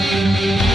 Música